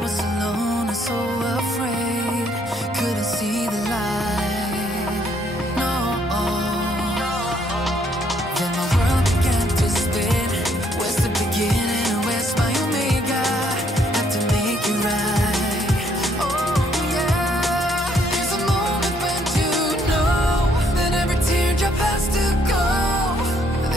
was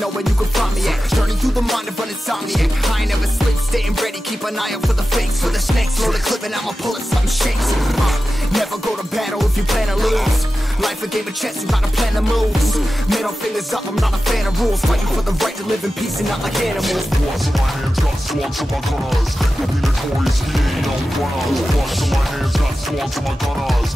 know where you can find me at. Journey through the mind of an insomniac. I ain't never sleep, staying ready, keep an eye out for the fakes. For the snakes, load the clip and I'ma pull it, something shakes. Uh, never go to battle if you plan to lose. Life a game of chess, you gotta plan the moves. Middle fingers up, I'm not a fan of rules. Fighting for the right to live in peace and not like animals. Bloods in my hands, got slugs in my gunners. You'll be notorious, we ain't no runners. Bloods in my hands, got slugs in my gunners.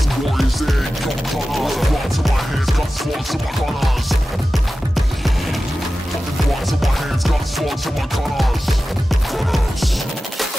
Some warriors, they ain't no gunners. Bloods in my hands, got slugs in my gunners. Hands, got my. Gunners.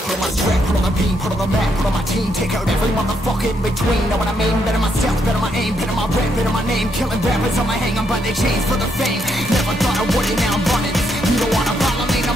Put on my strap, put on the beam, put on the map, put on my team, take out every motherfucker in between. Know what I mean? Better myself, better my aim, better my rap, better my name. Killing rappers on my hang, I'm by their chains for the fame. Never thought I would it, now I'm running. You don't wanna follow me, no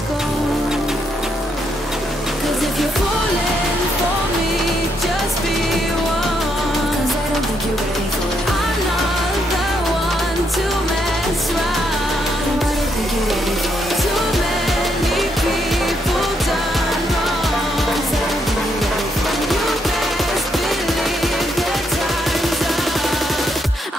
innocent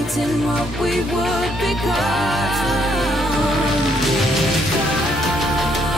painting what we would become.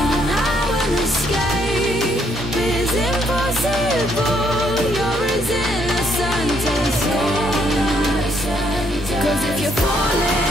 And how an escape is impossible. You're as innocent as Cause if you're falling.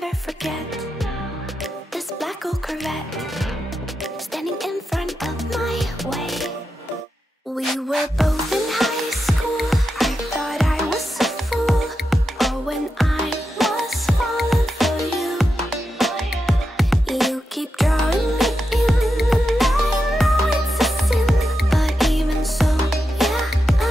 never forget this black old Corvette.